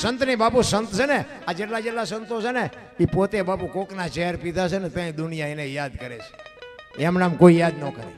સંતની બાપુ સંત છે ને, આ જેટલા જેટલા સંતો છે ને એ પોતે બાપુ કોકના ઝેર પીધા છે ને ત્યાં દુનિયા એને યાદ કરે છે. એમ નામ કોઈ યાદ ન કરે.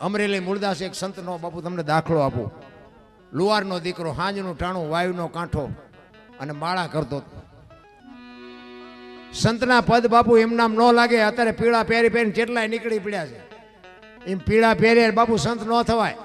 અમરેલી મૂળદાસ એક સંતનો, બાપુ તમને દાખલો આપું. લુવારનો દીકરો, હાંજનું ટાણું, વાયુનો કાંઠો અને માળા કરતો. સંતના પદ બાપુ એમ નામ ન લાગે, અત્યારે પીળા પહેરી પહેરીને કેટલાય નીકળી પડ્યા છે. એમ પીળા પહેરે બાપુ સંત ન થવાય.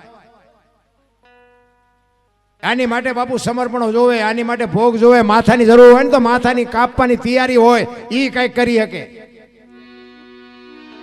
આની માટે બાપુ સમર્પણો જોવે, આની માટે ભોગ જોવે, માથાની જરૂર હોય ને તો માથાની કાપવાની તૈયારી હોય એ કંઈક કરી શકે.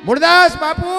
મુરદાસ બાપુ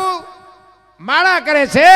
માળા કરે છે,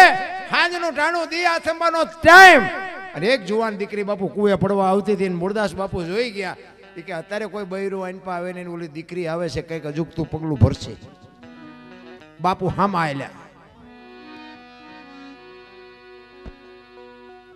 હાંજનું ટાણું દિયા થંબાનો ટાઈમ અને એક જુવાન દીકરી બાપુ કુએ પડવા આવતી હતી મુરદાસ બાપુ જોઈ ગયા. કે અત્યારે કોઈ બૈરું અનપા આવે ને ઓલી દીકરી આવે છે, કંઈક અજુકતું પગલું ભરશે. બાપુ હામ આયલા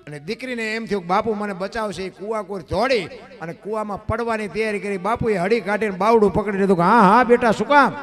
અને દીકરીને એમ થયું બાપુ મને બચાવશે, એ કુવા કોઈ ધોડી અને કુવામાં પડવાની તૈયારી કરી. બાપુએ હડી કાઢીને બાવડું પકડી લીધું કે, હા હા, બેટા, શું કામ?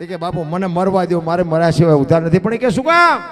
એ કે, બાપુ, મને મરવા દો મારે મર્યા સિવાય ઉધાર નથી. પણ એ કે, શું કામ?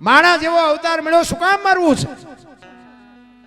માણા જેવો અવતાર મળ્યો, શું કામ મારવું છે?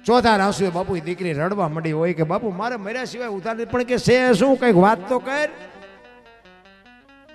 ચોથા રાસુએ બાપુ દીકરી રડવા મળી હોય કે, બાપુ, મારે મર્યા સિવાય ઉધાર નથી. પણ કે છે શું કંઈક વાત તો કર.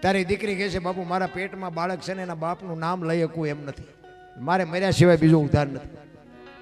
તારી દીકરી કહે છે, બાપુ, મારા પેટમાં બાળક છે ને એના બાપનું નામ લઈ શકું એમ નથી. મારે મર્યા સિવાય બીજો ઉધાર નથી.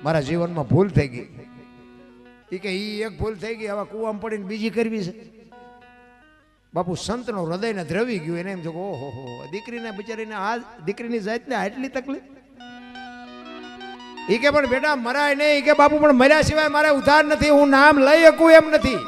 મારા જીવનમાં ભૂલ થઈ ગઈ. એ કે એ એક ભૂલ થઈ ગઈ હવે કૂવામાં પડીને બીજી કરવી છે. બાપુ, સંતનો હૃદયને દ્રવી ગયું, એને એમ થયું ઓહો હો, દીકરીને બિચારીને આ દીકરીની જાતને આટલી તકલીફ? ઈ કે પણ બેટા, મરાય નહીં. કે બાપુ, પણ મર્યા સિવાય મારે ઉધાર નથી, હું નામ લઈ શકું એમ નથી.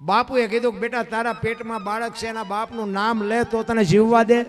બાપુએ કીધું કે બેટા, તારા પેટમાં બાળક છે, એના બાપનું નામ લે તો તને જીવવા દે.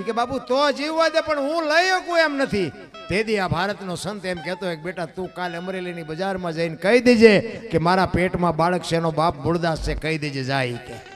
કે, બાપુ, તો જીવવા દે, પણ હું લઈ એમ નથી. તેથી આ ભારતનો સંત એમ કહેતો કે, બેટા, તું કાલે અમરેલીની બજારમાં જઈને કહી દેજે કે મારા પેટમાં બાળક છે, એનો બાપ મૂળદાસ છે, કહી દેજે જાય કે.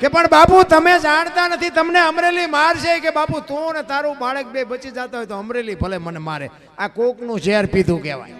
કે, પણ બાપુ, તમે જાણતા નથી, તમને અમરેલી મારશે કે, બાપુ, તું ને તારું બાળક બે બચી જતા હોય તો અમરેલી ભલે મને મારે. આ કોકનું ઝેર પીધું કહેવાય.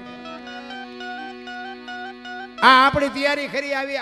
આ આપણી તૈયારી ખરી આવી.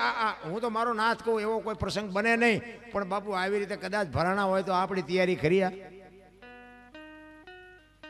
હું તો મારો નાથ કહું, એવો કોઈ પ્રસંગ બને નહીં. પણ બાપુ, આવી રીતે કદાચ ભરાણા હોય તો આપણી તૈયારી ખરી આ.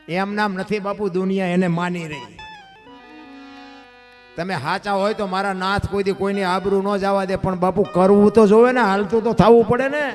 એમ નામ નથી બાપુ, દુનિયા એને માની રહી. તમે હાચા હોય તો મારા નાથ કોઈથી કોઈની આબરૂ ન જવા દે, પણ બાપુ, કરવું તો જોવે ને, હાલતું તો થવું પડે ને.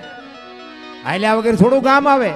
હાલ્યા વગર થોડું કામ આવે.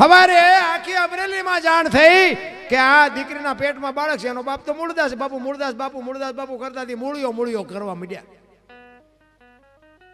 હવારે આખી અમરેલીમાં જાણ થઈ. કે આ દીકરીના પેટમાં બાળક છે, એનો બાપ તો મૂળદાસ બાપુ મૂળદાસ બાપુ મૂળદાસ, બાપુ કરતા હતી મૂળિયો મૂળિયો કરવા માંડ્યા.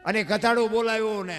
અને ગધાડું બોલાવ્યો ને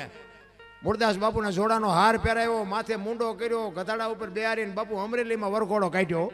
મૂળદાસ બાપુના જોડાનો હાર પહેરાયો, માથે મૂંડો કર્યો, ગધાડા ઉપર બેહારીને બાપુ અમરેલીમાં વરઘોડો કાઢ્યો.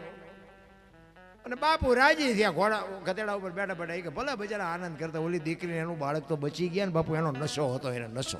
અને બાપુ રાજી થયા, ઘોડા, ગધેડા ઉપર બેઠા બેઠા. કે ભલે બજારા આનંદ કરતા ઓલી દીકરી એનું બાળક તો બચી ગયા ને, બાપુ એનો નશો હતો, એનો નશો.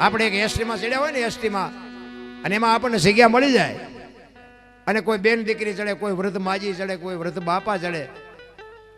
આપણે એક એસટીમાં ચડ્યા હોય ને, એસટીમાં અને એમાં આપણને જગ્યા મળી જાય. અને કોઈ બેન દીકરી ચડે, કોઈ વૃદ્ધ માજી ચડે, કોઈ વૃદ્ધ બાપા ચડે,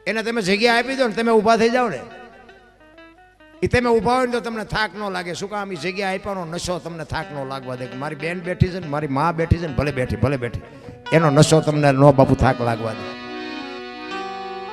એને તમે જગ્યા આપી દો ને તમે ઊભા થઈ જાઓ ને. એ તમે ઊભા હોય ને તો તમને થાક ન લાગે. શું કામ? એ જગ્યા આપ્યાનો નશો તમને થાક ન લાગવા દે. મારી બેન બેઠી છે ને, મારી મા બેઠી છે ને, ભલે બેઠી ભલે બેઠી. એનો નશો તમને નો બાપુ થાક લાગવા દે.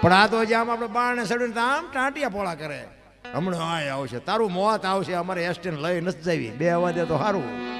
પણ આ તો હજી આમ આપણે ચડીને તો આમ ટાંટિયા પોળા કરે. હમણાં આ આવશે, તારું મોત આવશે, અમારે એસટીને લઈ નથી જવી. બે અવાજે તો સારું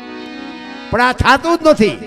પણ આ થતું જ નથી.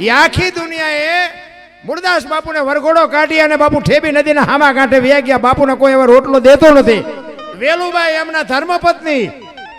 એ આખી દુનિયાએ મુરદાસ બાપુને વરઘોડો કાઢી અને બાપુ ઠેબી નદીના હામા કાંઠે વ્યા ગયા. બાપુને કોઈ એવો રોટલો દેતો નથી. વેલુબાઈ એમના ધર્મપત્ની.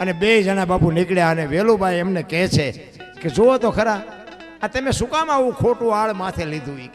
અને બે જણા બાપુ નીકળ્યા અને વેલુબાઈ એમને કહે છે કે, જુઓ તો ખરા, આ તમે શું કામ આવું ખોટું આળ માથે લીધું એ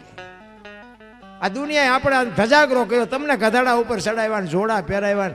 આ દુનિયાએ આપણે ધજાગરો કર્યો, તમને ગધાડા ઉપર ચડાવ્યા જોડા પહેરાવ્યા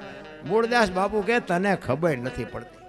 મૂળદાસ બાપુ કે તને ખબર નથી પડતી.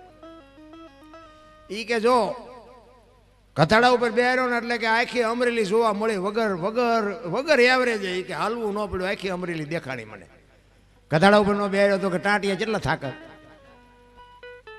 ઈ કે જો કથાડા ઉપર બેરો ને એટલે કે આખી અમરેલી જોવા મળી, વગર વગર વગર એવરેજ એ કે હાલવું ન પડ્યું, આખી અમરેલી દેખાડી મને. કથાડા ઉપર નો બેહાર્યો તો કે ટાંટિયા કેટલા થાકર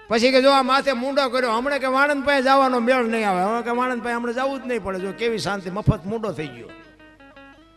પછી કે જો આ માથે મૂંડો કર્યો, હમણાં કે વાણંદ પાસે જવાનો મેળ નહીં આવે, હવે કે વાણંદ પાસે હમણાં જવું જ નહીં પડે, જો કેવી શાંતિ, મફત મૂંડો થઈ ગયો.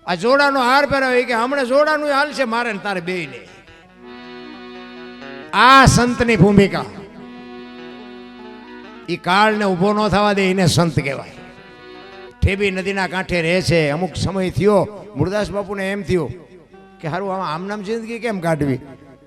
આ જોડાનો હાર પહેરાવે કે હમણાં જોડાનું હાલ છે, મારે ને તારે બે નહીં આ સંતની ભૂમિકા. એ કાળને ઊભો ન થવા દે એને સંત કહેવાય. ઠેબી નદીના કાંઠે રહે છે, અમુક સમય થયો, મુરદાસ બાપુને એમ થયું કે સારું આમ આમનામ જિંદગી કેમ કાઢવી?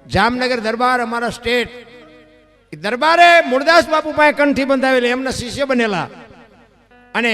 જામનગર દરબાર અમારા સ્ટેટ. દરબારે મુરદાસ બાપુ પાસે કંઠી બંધાવેલી, એમના શિષ્ય બનેલા. અને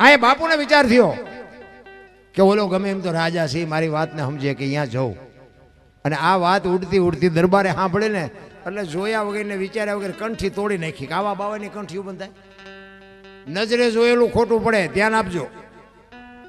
આ બાપુને વિચાર થયો કે ઓલો ગમે એમ તો રાજા છે, મારી વાતને સમજે કે અહીંયા જવું અને આ વાત ઉડતી ઉડતી દરબારે સાંભળે ને એટલે જોયા વગર ને વિચાર્યા વગર કંઠી તોડી નાખી કે આવા બાવાની કંઠીઓ બંધાય? નજરે જોયેલું ખોટું પડે, ધ્યાન આપજો.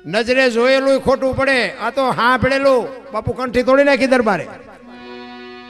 નજરે જોયેલું ખોટું પડે, આ તો હા પડેલું. બાપુ કંઠી તોડી નાખી દરબારે.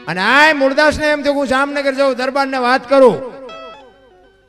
અને આ મૂળદાસને એમ થયું હું જામનગર જાઉં, દરબારને વાત કરું.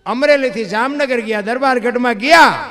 અમરેલીથી જામનગર ગયા, દરબારગઢમાં ગયા.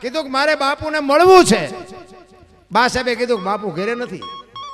કીધું કે મારે બાપુને મળવું છે. બા સાહેબે કીધું કે બાપુ ઘરે નથી.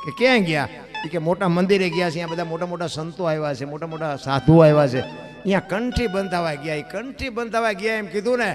કે ક્યાં ગયા? ઈ કે મોટા મંદિરે ગયા છે, અહીંયા બધા મોટા મોટા સંતો આવ્યા છે, મોટા મોટા સાધુ આવ્યા છે. અહીંયા કંઠી બંધાવા ગયા એ કંઠી બંધાવા ગયા એમ કીધું ને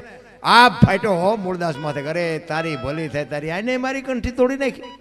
આ ફાટો હો મૂળદાસ માથે કરે તારી ભલી થાય, તારી આને મારી કંઠી તોડી નાખી.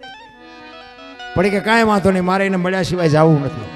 પડી કે કાંઈ વાંધો નહીં, મારે એને મળ્યા સિવાય જવું નથી.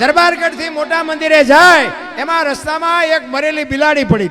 દરબારગઢથી મોટા મંદિરે જાય, એમાં રસ્તામાં એક મરેલી બિલાડી પડી.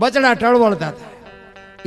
બચડા ટળવળતા હતા.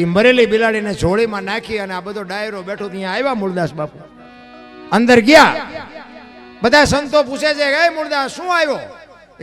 એ મરેલી બિલાડીને જોડીમાં નાખી અને આ બધો ડાયરો બેઠો ત્યાં આવ્યા મૂળદાસ બાપુ. અંદર ગયા. બધા સંતો પૂછે છે કે મુર્દા, શું આવ્યો?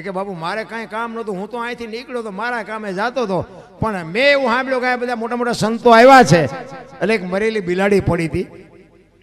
કે બાપુ મારે કાંઈ કામ નહોતું. હું તો અહીંથી નીકળ્યો તો મારા કામે જતો હતો. પણ મેં એવું સાંભળ્યું કે બધા મોટા મોટા સંતો આવ્યા છે. એટલે એક મરેલી બિલાડી પડી હતી.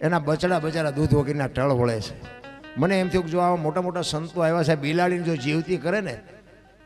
એના બચડા બચારા દૂધ વગીરના ટળ વળે છે. મને એમ થયું કે જો આવા મોટા મોટા સંતો આવ્યા છે, બિલાડીને જો જીવતી કરે ને,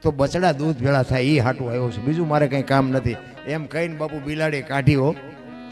તો બચડા દૂધ ભેળા થાય એ હાટું આવ્યો છે. બીજું મારે કંઈ કામ નથી. એમ કહીને બાપુ બિલાડી કાઢી હો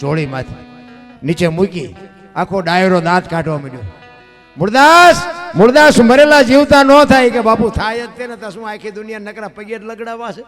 જોડીમાંથી નીચે મૂકી. આખો ડાયરો દાંત કાઢવા માંડ્યો. મુરદાસ મુરદાસ, મરેલા જીવતા ન થાય કે બાપુ થાય જ તો શું આખી દુનિયા નકરા પગે જ છે?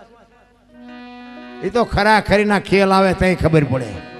એ તો ખરા ખરીના ખેલ આવે તઈ ખબર પડે.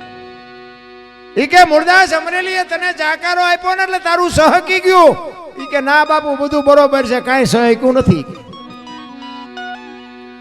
ઈ કે, મુરદાસ, અમરેલીએ તને જાકારો આપ્યો ને એટલે તારું સહકી ગયું. ઈ કે, ના બાપુ, બધું બરોબર છે, કાંઈ સહક્યું નથી.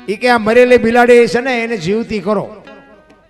ઈ કે, આ મરેલી બિલાડી છે ને, એને જીવતી કરો.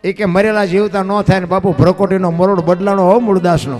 એ કે મરેલા જીવતા ન થાય ને બાપુ ભ્રકોટીનો મરોડ બદલાનો હો મૂળદાસનો.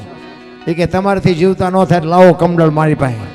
એ કે તમારાથી જીવતા ન થાય લાવો કમડલ મારી પાસે.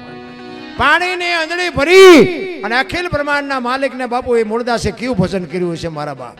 પાણીની અંદડી ભરી અને અખિલ બ્રહ્માંડના માલિકને બાપુ એ મૂળદાસે કયું ભજન કર્યું છે મારા બાપ?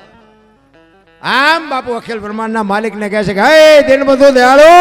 આમ બાપુ અખિલ બ્રહ્માંડના માલિકને કહે છે કે, હે દિન બધું દયાળુ!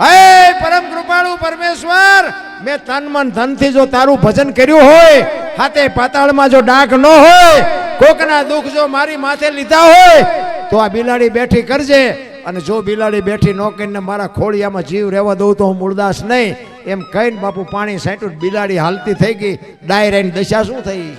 હે પરમ કૃપાળુ પરમેશ્વર! મેં તન મન ધનથી જો તારું ભજન કર્યું હોય, હાથે પાતાળમાં જો ડાક ન હોય, કોકના દુઃખ જો મારી માથે લીધા હોય તો આ બિલાડી બેઠી કરજે. અને જો બિલાડી બેઠી ન કરીને મારા ખોળિયામાં જીવ રહેવા દઉં તો હું મૂળદાસ નહીં. એમ કહીને બાપુ પાણી સાંટ્યું બિલાડી હાલતી થઈ ગઈ. ડાયરાની દશા શું થઈ?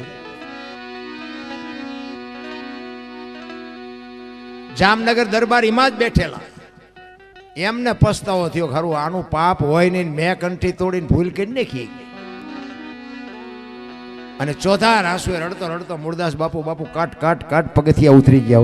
જામનગર દરબારીમાં જ બેઠેલા. એમને પસ્તાવો થયો ખરું આનું પાપ હોય નહીં મેં કંઠી તોડીને ભૂલ કરી નાખી. અને ચોથા રાસુએ રડતો રડતો મૂળદાસ બાપુ બાપુ કાટ કાટ કાટ પગથિયા ઉતરી ગયા.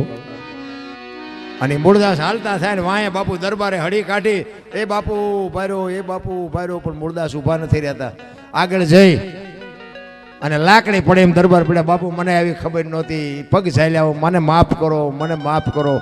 અને મૂળદાસ હાલતા થાય ને વાંહે બાપુ દરબારે હળી કાઢી, એ બાપુ ભાર્યો એ બાપુ ભાર્યો પણ મૂળદાસ ઊભા નથી રહેતા. આગળ જઈ અને લાકડી પડે એમ દરબાર પડ્યા. બાપુ, મને આવી ખબર નહોતી. પગ ચાલ્યા મને માફ કરો, મને માફ કરો.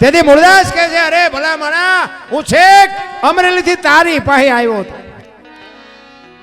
તેથી મૂળદાસ કહે છે, અરે ભલા મારા, હું છેક અમરેલીથી તારી પાસે આવ્યો હતો.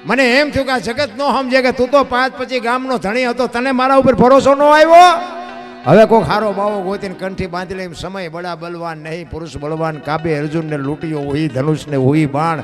મને એમ થયું કે આ જગત નો સમજે કે તું તો પાંચ પછી ગામનો ધણી હતો. તને મારા ઉપર ભરોસો ન આવ્યો? હવે કોઈ ખારો બાવો ગોતીને કંઠી બાંધી લે એમ સમય બડા બલવાન નહીં, પુરુષ બળવાન કાબે અર્જુનને લૂંટ્યો હોય, ધનુષને હોય બાણ.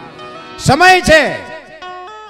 સમય છે.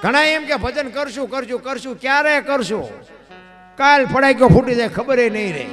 ઘણા એમ કે ભજન કરશું કરશું કરશું, ક્યારે કરશું? કાલ ફડાઈ ગયો, ફૂટી જાય, ખબર નહીં રહે.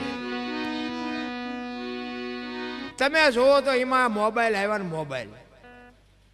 તમે જોવો તો એમાં મોબાઈલ આવ્યા ને મોબાઈલ.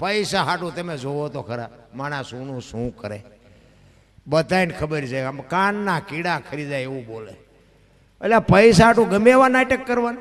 પૈસા હાટું તમે જોવો તો ખરા. માણસ શું શું કરે? બધાને ખબર છે. આમ કાનના કીડા ખરીદાય એવું બોલે. એટલે પૈસા ગમે એવા નાટક કરવાના.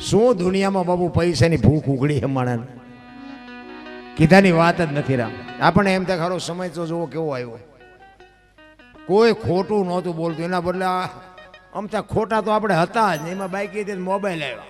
શું દુનિયામાં બાબુ પૈસાની ભૂખ ઉઘડી છે કીધાની વાત જ નથી રામ. આપણે એમ થાય ખરો સમય તો જુઓ કેવો આવ્યો. કોઈ ખોટું નહોતું બોલતું. એના બદલે અમતા ખોટા તો આપણે હતા જ. એમાં બાઈક મોબાઈલ આવ્યા.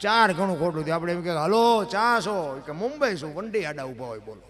ચાર ઘણું ખોટું થયું. આપણે એમ કે હલો, ચા છો? કે મુંબઈ શું વંડી આડા ઊભા હોય બોલો.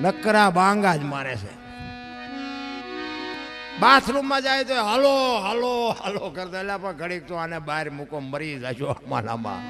નકરા બાંગા જ મારે છે. બાથરૂમમાં જાય તો હલો હલો હલો કરતા એટલે પણ ઘડીક તો આને બહાર મૂકો, મરી જાજો આમાં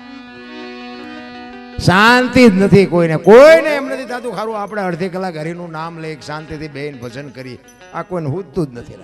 શાંતિ જ નથી કોઈને. કોઈને એમ નથી થતું ખારું આપણે અડધી કલાક હરિનું નામ લઈ શાંતિથી બેન ભજન કરી આ કોઈને હુજતું જ નથી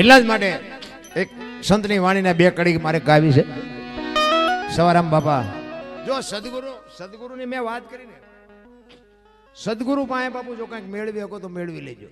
એટલા જ માટે એક સંતની વાણીને બે કડી મારે ગાવી છે. સવારામ, બાપા. જો સદગુરુ, સદગુરુની મેં વાત કરી ને સદગુરુ પાસે બાપુ જો કંઈક મેળવી શકો તો મેળવી લેજો.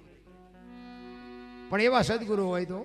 પણ એવા સદગુરુ હોય તો.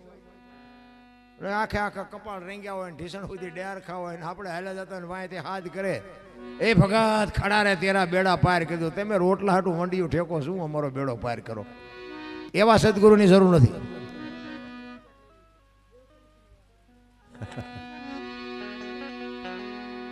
આખે આખા કપાળ રેંગ્યા હોય ઢીસણ સુધી ડેર ખાવા હોય આપણે હાલ્યા જતા ને વાંયથી હાથ કરે. એ ભગત ખડા રે તેરા બેડા પાર કીધું, તમે રોટલા હાટું વંડિયું ઠેકો, શું અમારો બેડો પાર કરો? એવા સદગુરુની જરૂર નથી.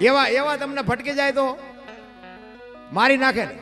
એવા એવા તમને ફટકી જાય તો મારી નાખે ને.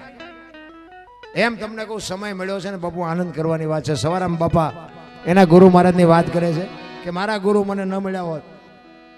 એમ તમને કહું, સમય મળ્યો છે ને બાપુ, આનંદ કરવાની વાત છે. સવારમાં બાપા એના ગુરુ મહારાજની વાત કરે છે કે મારા ગુરુ મને ન મળ્યા હોત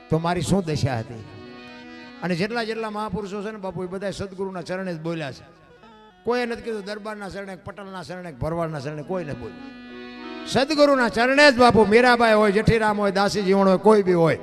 તો મારી શું દશા હતી? અને જેટલા જેટલા મહાપુરુષો છે ને બાપુ, એ બધા સદગુરુના ચરણે જ બોલ્યા છે. કોઈએ નથી કીધું દરબારના શરણે પટલના શરણે ભરવાડના શરણે કોઈ નથી બોલ્યું. સદગુરુના ચરણે જ બાપુ મીરાબાઈ હોય, જેઠીરામ હોય દાસી જીવણ હોય, કોઈ બી હોય.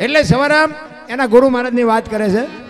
એટલે સવારામ એના ગુરુ મહારાજની વાત કરે છે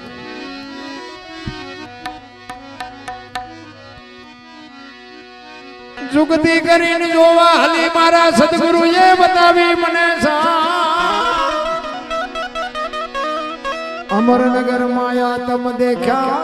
જુગતી કરીને જોવા હલી મારા સદગુરુએ બતાવી મને અમરનગર માયા તમ દેખ્યા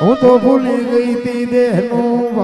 હું તો ભૂલી ગઈ તી દેહનું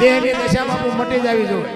દેહની દશા બાપુ મટી જ આવી જોઈએ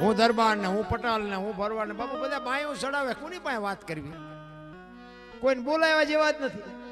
હું દરબાર ને હું પટાલ ને હું ભરવાડ ને બાપુ બધા બાયું સડાવે, કોની પાસે વાત કરવી? કોઈને બોલાવ્યા જેવા જ નથી. ને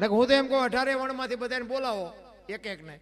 હું તો એમ કહું, અઢારે વણમાંથી બધાને બોલાવો, એક એક ને.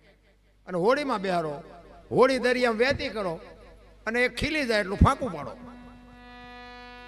અને હોળીમાં બેહારો, હોળી દરિયામાં વહેતી કરો અને એક ખીલી જાય એટલું ફાંકું પાડો.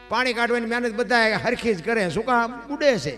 પાણી કાઢવાની મહેનત બધા હરખી જ કરે. શું કામ? બુડે છે.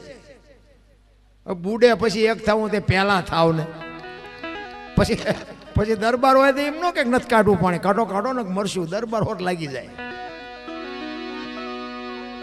બુડે પછી એક થવું તે પહેલા થાવ ને. પછી પછી દરબાર હોય તો એમ નો કે નથી કાઢવું પાણી. કાઢો કાઢો ને મરશું. દરબાર હોટ લાગી જાય.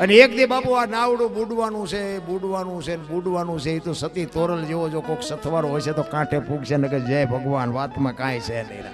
અને એક દી બાપુ આ નાવડું બુડવાનું છે બુડવાનું છે બુડવાનું છે એ તો સતી તોરલ જેવો જો કોક સથવારો છે તો કાંઠે ફૂગશે ને કે જય ભગવાન, વાતમાં કાંઈ છે નહીં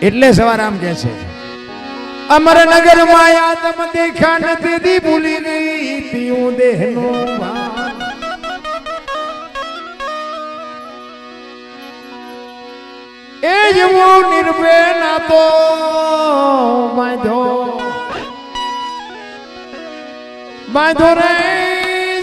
એટલે સવાર આમ કે છે, અમરનગર માયા તમ દેખા નથી દી ભૂલી ગઈ પીઉં ભાન. એ હું નિર્ભય ના તો બાંધો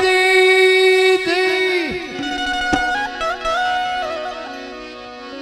જીતી.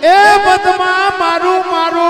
એ બદમાં મારું મારું.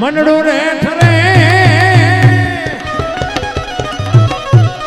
મનડું રે. ઠરે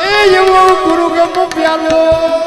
એ એવો ગુરુ ગમ પ્યાલો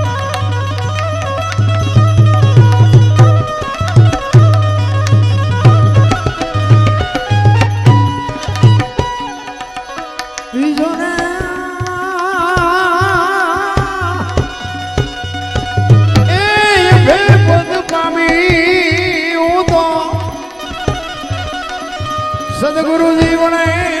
સદગુરુ જીવને